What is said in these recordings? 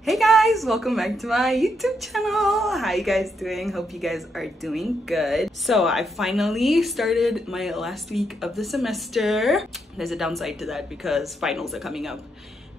Hey guys, welcome back to my YouTube channel. How you guys doing? Hope you guys are doing good. So I finally started my last week of the semester. There's a downside to that because finals are coming up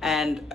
and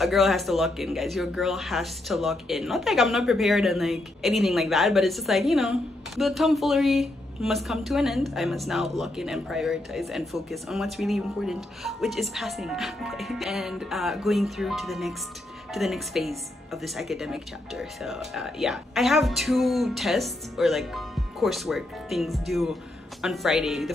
a girl has to lock in guys. Your girl has to lock in. Not like i'm not prepared and like anything like that but it's just like you know the tomfoolery must come to an end. I must now lock in and prioritize and focus on what's really important which is passing and uh, going through to the next to the next phase of this academic chapter. So uh, yeah. I have two tests or like coursework things due on Friday. The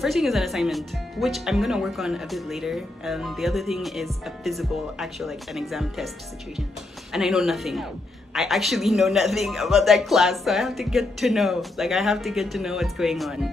first thing is an assignment, which I'm gonna work on a bit later. And the other thing is a physical, actual like an exam test situation. And I know nothing. I actually know nothing about that class, so I have to get to know. Like I have to get to know what's going on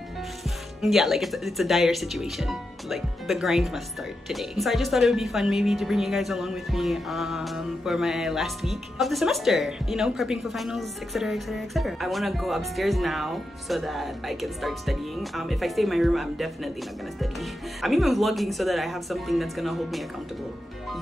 yeah like it's, it's a dire situation. Like the grind must start today. So i just thought it would be fun maybe to bring you guys along with me um, for my last week of the semester. You know prepping for finals etc etc etc i want to go upstairs now so that i can start studying. Um, if i stay in my room i'm definitely not gonna study. I'm even vlogging so that i have something that's gonna hold me accountable.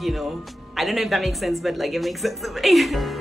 You know? I don't know if that makes sense but like it makes sense to me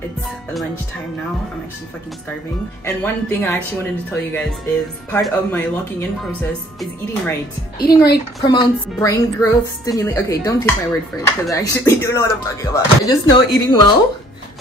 it's lunchtime now. I'm actually fucking starving. And one thing i actually wanted to tell you guys is part of my locking in process is eating right. Eating right promotes brain growth stimulate okay don't take my word for it because i actually do know what i'm talking about. I just know eating well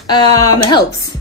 um helps.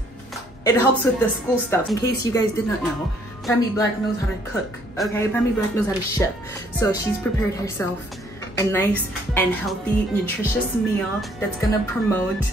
It helps with the school stuff. In case you guys did not know Pamby Black knows how to cook, okay? Pamby Black knows how to chef. So she's prepared herself a nice and healthy, nutritious meal that's gonna promote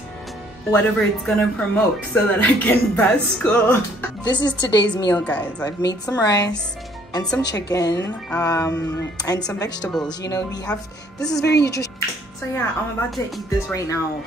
whatever it's gonna promote so that I can pass school. This is today's meal, guys. I've made some rice and some chicken um, and some vegetables. You know, we have, this is very nutritious. So yeah, I'm about to eat this right now.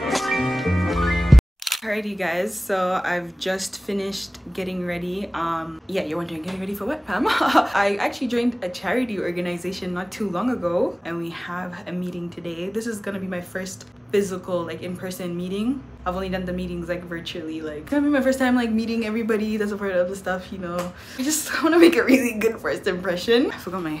Alrighty guys, so I've just finished getting ready. Um, yeah, you're wondering, getting ready for what, Pam? I actually joined a charity organization not too long ago and we have a meeting today. This is gonna be my first physical, like in-person meeting. I've only done the meetings like virtually, like gonna be my first time like meeting everybody that's a part of the stuff, you know. I just wanna make a really good first impression. I forgot my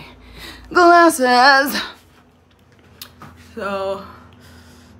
glasses. So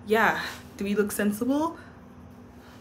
yeah, do we look sensible?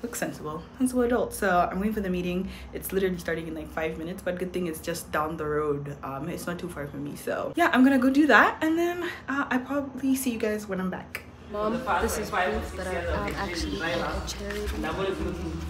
Look sensible. Sensible adult. So i'm waiting for the meeting. It's literally starting in like five minutes but good thing it's just down the road. Um it's not too far from me. So yeah i'm gonna go do that and then uh, i probably see you guys when i'm back Mom, this is proof that I'm um, actually in a charity.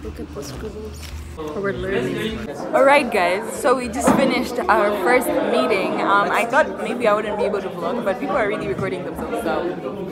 Look at the scribbles. We're learning. Alright guys, so we just finished our first meeting. Um, I thought maybe I wouldn't be able to vlog, but people are really recording themselves, so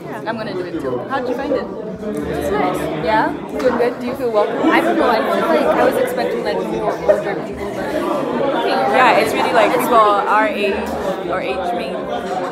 yeah, I'm gonna do it too. How'd you find it? It's nice. Yeah? Doing good? Do you feel welcome? I don't know, I feel like I was expecting like more older people, but okay, Yeah, it's really like people our age or age mate or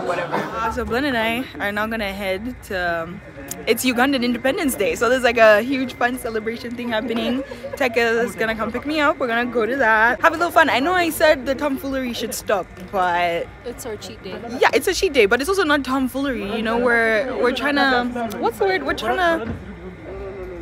whatever. Uh, so Glenn and I are now gonna head to um, it's Ugandan Independence Day, so there's like a huge fun celebration thing happening. Tekka is gonna come pick me up. We're gonna go to that. Have a little fun. I know I said the tomfoolery should stop, but it's our cheat day. yeah, it's a cheat day, but it's also not tomfoolery. You know, we're we're trying to what's the word? We're trying to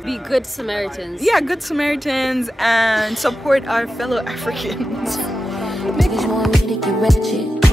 Be good Samaritans. yeah, good Samaritans and support our fellow Africans.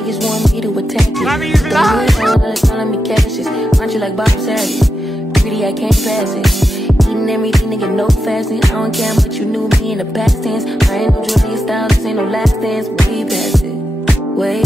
Niggas want me to get ratchet. Niggas want attack it. Don't do it all the time, let me cash this. Aren't you like Bob Saget? Greedy, I can't pass it. Eating everything, nigga, no fasting. I don't care what you knew me in the past tense. I ain't no Julia Stiles, this ain't no last dance. Way past it. Way.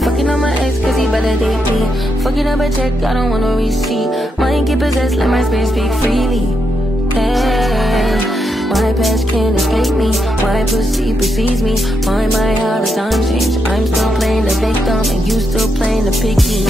Fucking on my ex, cause he better date me. Fucking up a check, I don't want no receipt. Mind get possessed, let my spirit speak freely. Hey. My past can't escape me. My pussy precedes me. My, my, how the times change. I'm still playing the victim, and you still playing the picky.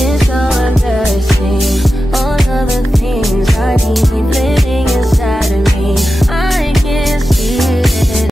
It's so embarrassing. All of the things I need living inside of me. I can't see it.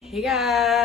Hey guys!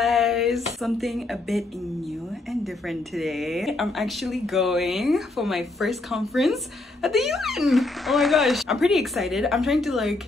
Something a bit new and different today. I'm actually going for my first conference at the UN! Oh my gosh, I'm pretty excited. I'm trying to like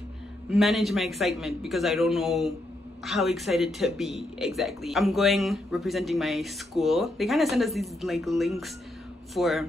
manage my excitement because I don't know how excited to be exactly. I'm going representing my school. They kind of send us these like links for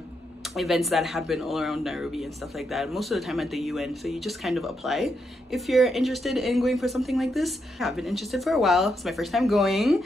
events that happen all around Nairobi and stuff like that. Most of the time at the UN. So you just kind of apply if you're interested in going for something like this. I've been interested for a while. It's my first time going.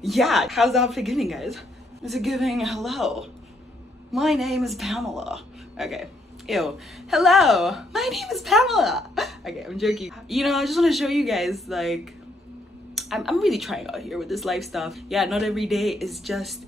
Yeah, how's that giving, guys? Is it giving hello? My name is Pamela. Okay. Ew. Hello, my name is Pamela. Okay, I'm joking. You know, I just want to show you guys like I'm, I'm really trying out here with this life stuff. Yeah, not every day is just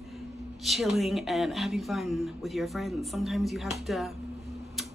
chilling and having fun with your friends. Sometimes you have to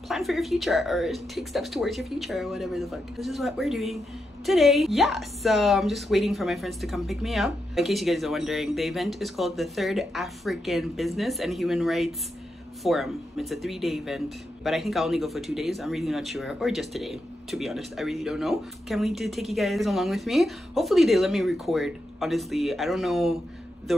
plan for your future or take steps towards your future or whatever the fuck. This is what we're doing today. Yeah, so I'm just waiting for my friends to come pick me up. In case you guys are wondering, the event is called the Third African Business and Human Rights Forum. It's a three day event, but I think I'll only go for two days. I'm really not sure, or just today. To be honest, I really don't know. can we take you guys along with me. Hopefully, they let me record. Honestly, I don't know the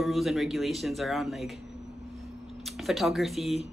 rules and regulations around like photography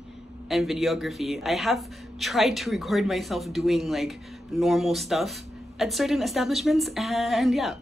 and videography. I have tried to record myself doing like normal stuff at certain establishments, and yeah,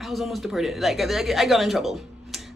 I was almost deported. Like, I got in trouble.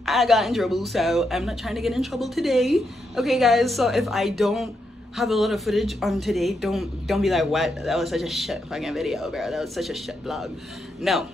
I got in trouble, so I'm not trying to get in trouble today. Okay, guys, so if I don't have a lot of footage on today, don't don't be like, what? That was such a shit fucking video, bro. That was such a shit vlog. No,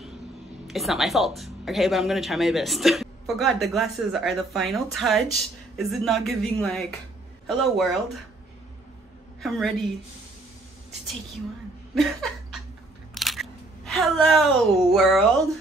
it's not my fault, okay? But I'm gonna try my best. For God, the glasses are the final touch. Is it not giving like, hello world? I'm ready to take you on. hello world.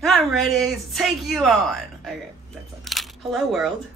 I'm ready to take you on. Okay, that's it. Hello world.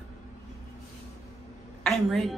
I'm ready.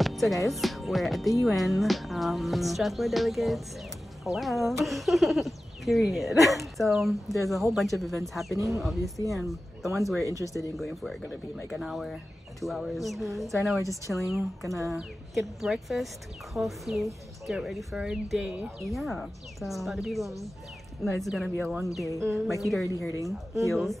So guys, we're at the UN. Um, Strathmore delegates. Hello. Period. so there's a whole bunch of events happening, obviously, and the ones we're interested in going for are gonna be like an hour, two hours. Mm-hmm. So right now we're just chilling, gonna Get breakfast, coffee, get ready for our day. yeah. So It's about to be long. no, it's gonna be a long day. My feet are already hurting. Heels.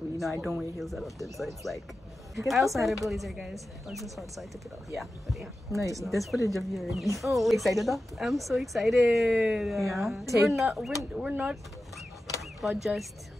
You know, I don't wear heels that often, so it's like. I also had a blazer, guys. I was just hot, so I took it off. Yeah. But yeah. No, know. there's footage of you already. Oh, excited though? I'm so excited. Yeah? Uh, We're not. We're, we're not. But just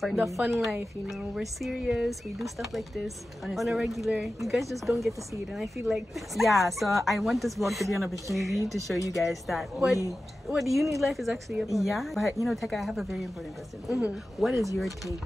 the fun life, you know. We're serious. We do stuff like this on a regular. You guys just don't get to see it, and I feel like Yeah, so I want this vlog to be an opportunity to show you guys that what we what uni life is actually about. Yeah, but you know, Teka, I have a very important question. you. Mhm. What is your take?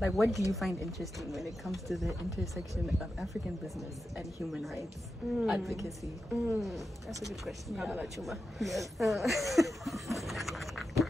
Like, what do you find interesting when it comes to the intersection of African business and human rights Mm. advocacy? Mm, that's a good question. Yeah. Kabbalah Chuma. Yes. Uh,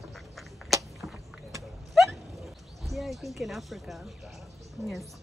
yeah, I think in Africa, Yes.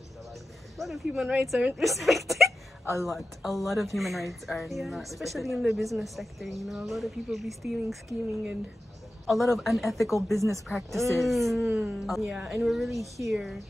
a lot of human rights aren't respected. A lot. A lot of human rights are yeah, not especially respected. in the business sector. You know, a lot of people be stealing, scheming, and A lot of unethical business practices. Mm, yeah, and we're really here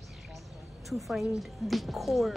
to find the core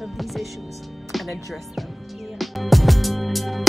of these issues. and address them. Yeah.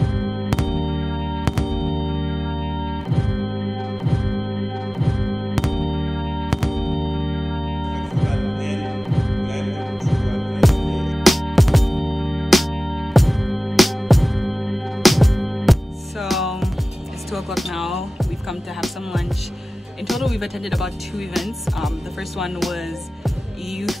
Attended about two events. Um, the first one was youth,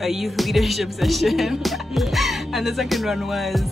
a youth leadership session, and the second one was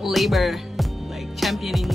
labor, like championing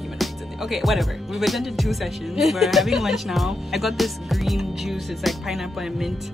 human rights. Okay, whatever. We've attended two sessions. We're having lunch now. I got this green juice. It's like pineapple and mint.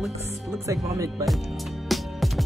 Looks looks like vomit, but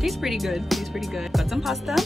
tastes pretty good. Tastes pretty good. Got some pasta.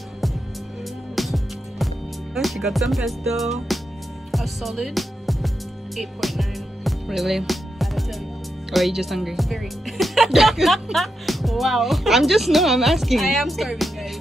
She got some pesto. A solid 8.9 Really? out of 10. Or are you just hungry? Very. wow. I'm just no, I'm asking. I am starving, guys.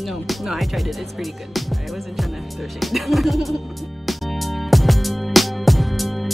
no, no, I tried it. It's pretty good. I wasn't trying to throw shade.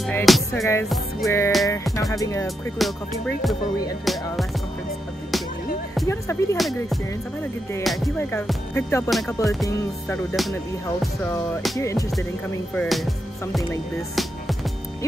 Alright, so guys, we're now having a quick little coffee break before we enter our last conference of the day. To be honest, I've really had a good experience. I've had a good day. I feel like I've picked up on a couple of things that will definitely help. So if you're interested in coming for something like this,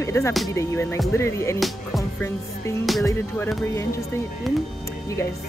it doesn't have to be the UN, like literally any conference thing related to whatever you're interested in, you guys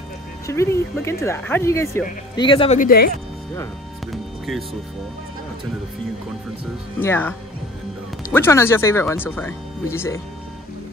should really look into that. How do you guys feel? Did you guys have a good day? Yeah, it's been okay so far. I attended a few conferences. Yeah. And, uh, Which one was your favorite one so far, would you say?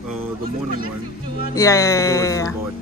uh, the morning one. Yeah, yeah, yeah, yeah, but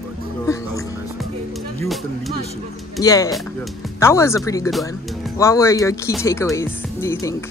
that was a nice one. Youth and leadership. yeah. yeah, yeah. Yeah, That was a pretty good one. Yeah. What were your key takeaways, do you think?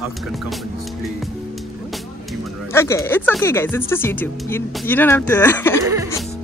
African companies play human rights. Okay, it's okay, guys. It's just YouTube. You you don't have to.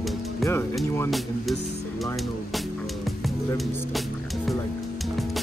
But yeah, anyone in this line of uh, level study, I feel like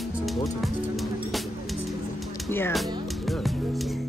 it's important to learn things like this. yeah. Yeah.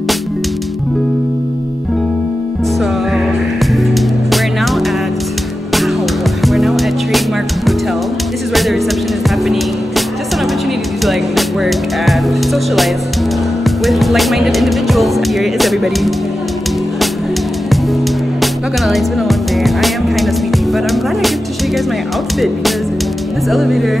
Not gonna lie, it's been a long day. I am kind of sleepy, but I'm glad I get to show you guys my outfit because this elevator,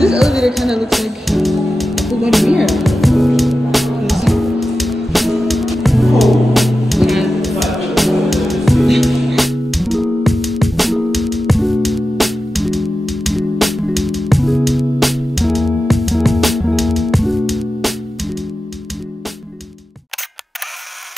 this elevator kind of looks like a body mirror.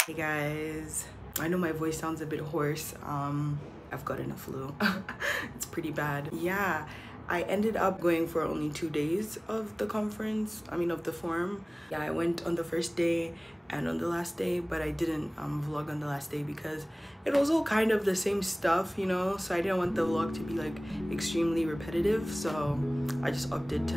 Hey guys, I know my voice sounds a bit hoarse. Um, I've gotten a flu. it's pretty bad. Yeah, I ended up going for only two days of the conference. I mean, of the forum. Yeah, I went on the first day and on the last day, but I didn't um, vlog on the last day because it was all kind of the same stuff, you know. So I didn't want the vlog to be like extremely repetitive. So I just opted to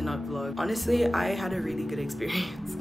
not vlog. Honestly, I had a really good experience.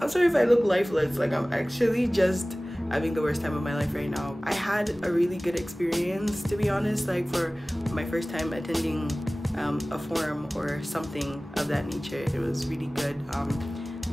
I'm sorry if I look lifeless. Like I'm actually just having the worst time of my life right now. I had a really good experience to be honest, like for my first time attending um, a forum or something of that nature. It was really good. Um,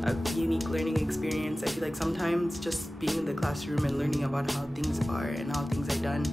a unique learning experience. I feel like sometimes just being in the classroom and learning about how things are and how things are done,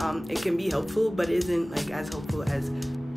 um, it can be helpful, but isn't like as helpful as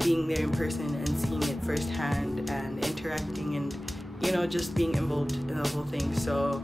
being there in person and seeing it firsthand and interacting and you know just being involved in the whole thing. So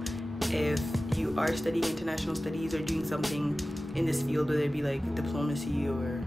if you are studying international studies or doing something in this field, whether it be like diplomacy or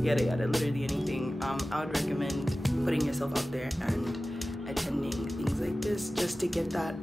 yada yada, literally anything, um, I would recommend putting yourself out there and attending things like this just to get that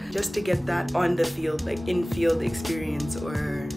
just to get that on the field like in field experience or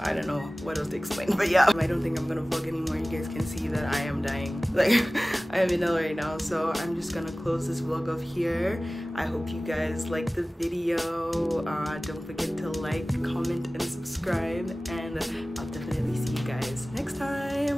I don't know what else to explain, but yeah. I don't think I'm gonna vlog anymore. You guys can see that I am dying. Like, I am in hell right now, so I'm just gonna close this vlog off here. I hope you guys liked the video. Uh, don't forget to like, comment, and subscribe, and I'll definitely see you guys next time.